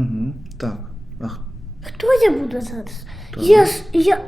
Угу. Так. Ах, Хто я буду зараз? Я ж я.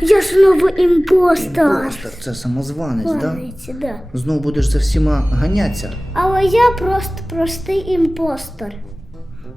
Я ж новий імпостер. імпостер, це самозванець, так? Да? Да. Знову будеш за всіма ганятися. Але я просто простий імпостер.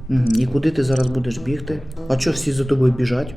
Угу. І куди ти зараз будеш бігти? А чого всі за тобою біжать?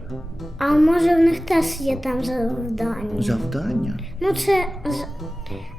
А може в них теж є там завдання? Завдання? Ну це з-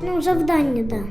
ну, завдання, так.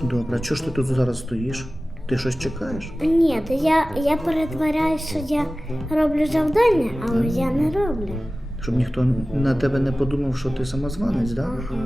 Да. Добре, а чого ж ти тут зараз стоїш? Ти щось чекаєш? Ні, то я, я перетворяю, що я роблю завдання, але я не роблю. Щоб ніхто на тебе не подумав, що ти самозванець, так? Да? Ага.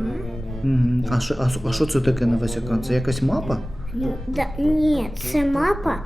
А, що, а, а що це таке на весь екран? Це якась мапа? Ну, Да, ні, це мапа,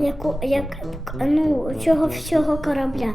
яку як ну цього всього корабля.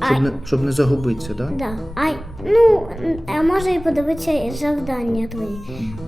А, щоб, не, щоб не загубитися, так? Да? Да. А, ну, а може і подивитися завдання твої.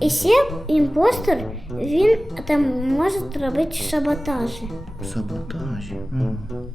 І ще імпостер, він там може робити саботажі. Саботажі.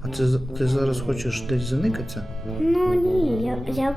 А це ти зараз хочеш десь заникатися? Ну ні, я, я,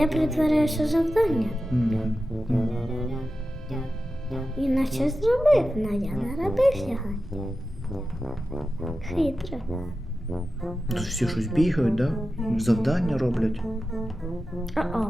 я притворяюся завдання. Мгм. Мгм. Іначе зробив, але я не робив його. Хитро. Тут всі щось бігають, да? Завдання роблять. О-о.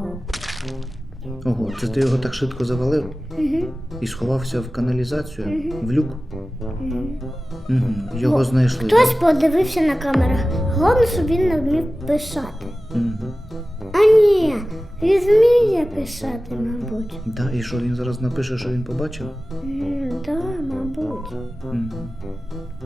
Ого, це ти його так швидко завалив Угу. і сховався в каналізацію, в люк. Угу. Угу. Його знайшли. Хтось подивився на камерах. Головне, щоб він не вмів писати. Угу. А ні, він вміє писати, мабуть. Да, і що він зараз напише, що він побачив? М, Да, мабуть. Угу.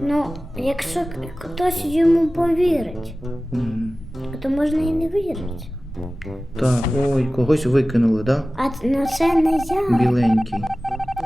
Ну, якщо хтось йому повірить, Угу. то можна і не вірити. Так, ой, когось викинули, да? А ну це не я. Біленький.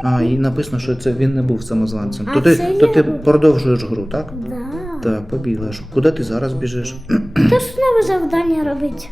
А, і написано, що це він не був самозванцем. А то ти, це то я ти був. продовжуєш гру, так? Да. Так, побігла. Куди ти зараз біжиш? То ж нове завдання робить.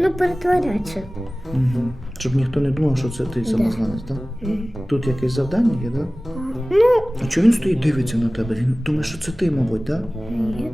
Ну, перетворяться. Угу. Щоб ніхто не думав, що це ти самозванець, так? Тут якесь завдання є, так? Ну, А чого він стоїть дивиться на тебе? Він думає, що це ти, мабуть, так? ні.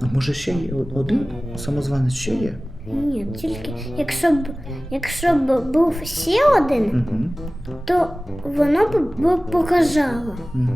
А може ще є один самозванець ще є? Ні, тільки якщо б якщо б був ще один, Угу. то воно б б показало. Угу.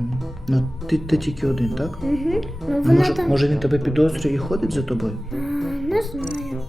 Ну ти, ти тільки один, так? Угу. Ну А може, там може він тебе підозрює і ходить за тобою? а, не знаю.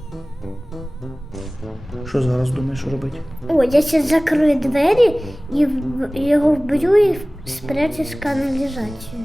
Що зараз думаєш робити? О, я зараз закрию двері і його вб'ю і спрячу з каналізацію.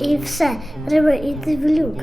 І все, треба йти в люк.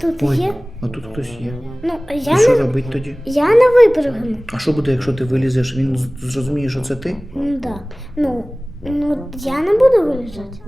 Тут Ой, є. а тут хтось є. Ну, І що не, робить тоді? я не випрыгну. А що буде, якщо ти вилізеш, він зрозуміє, що це ти? Ну, да. ну, ну, я не буду вилізати.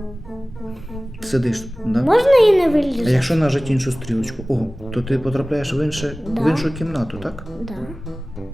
Сидиш, да? Можна і не А вилізати? якщо нажати іншу стрілочку, о, то ти потрапляєш в, інше, Да. в іншу кімнату, так? Да.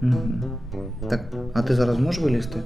Угу. Так, а ти зараз можеш вилізти?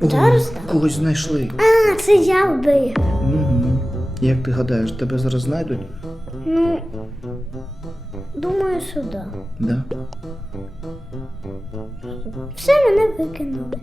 О, Зараз так. когось знайшли. А, це я вбив. Угу. Як ти гадаєш, тебе зараз знайдуть? Ну, думаю, що да. Да. Все мене викинули.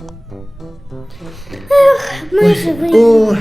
Ех, майже виграв. Ой,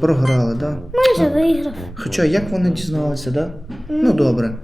програли, да? Майже виграв. Хоча як вони дізналися, да? Ну добре.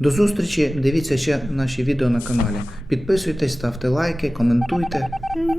До зустрічі. Дивіться ще наші відео на каналі. Підписуйтесь, ставте лайки, коментуйте.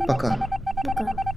Пока. Пока.